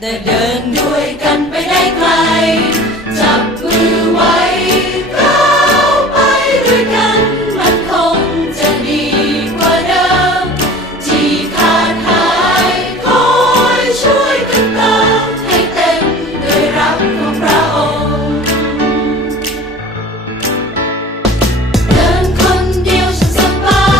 ta đơn đuôi cả.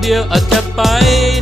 เดียวอาจจะไป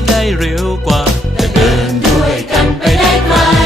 ได้เร็วกว่า แต่เดินด้วยกันไปได้ไกล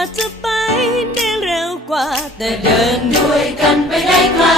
าจจะไปได้เร็วกว่า แต่เดินด้วยกันไปได้ไกล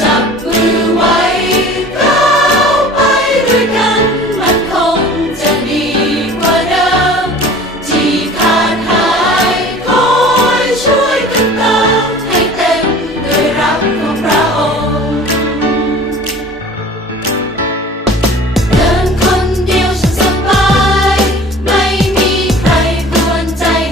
จับมือไว้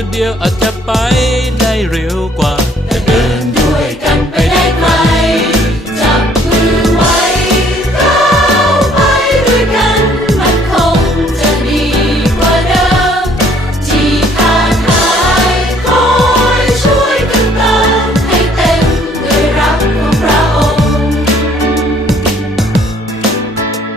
คนเดียวอาจจะไปได้เร็วกว่าเดิน